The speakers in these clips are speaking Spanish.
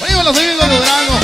Oye, los amigos de Durango.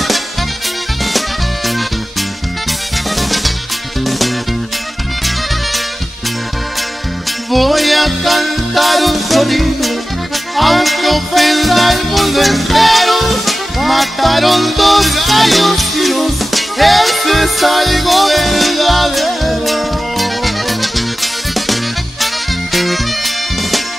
Voy a cantar un sonido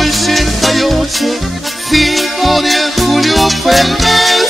88, 5 de julio fue el mes,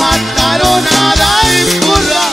mataron a Daicola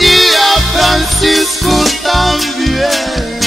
y a Francisco también.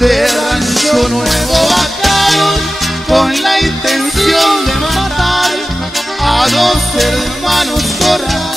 De Rancho Nuevo bajaron con la intención de matar a dos hermanos Corral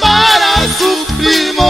para su primo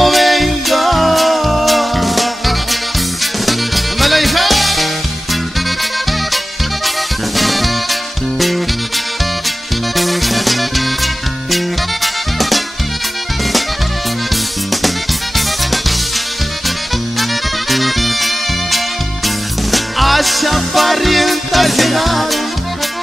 Chaparrienta llegaron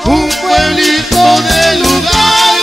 un pueblito de lugar,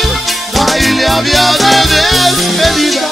baile había de despedida,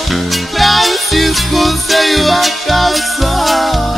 Francisco se iba a casar.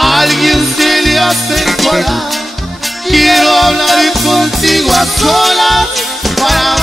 Alguien se le acercó a quiero hablar contigo a solas, para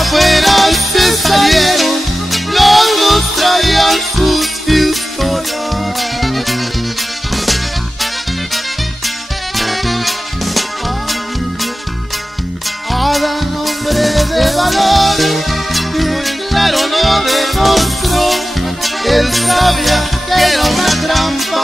que era una trampa,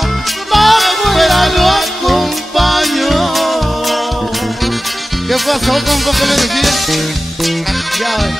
para afuera lo acompañó. ¿Qué pasó, compa? ¿Qué me decías? Ya ves.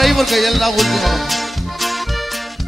Ahí porque ya es la última.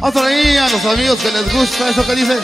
Haz ahí a los amigos que les gusta eso que dice.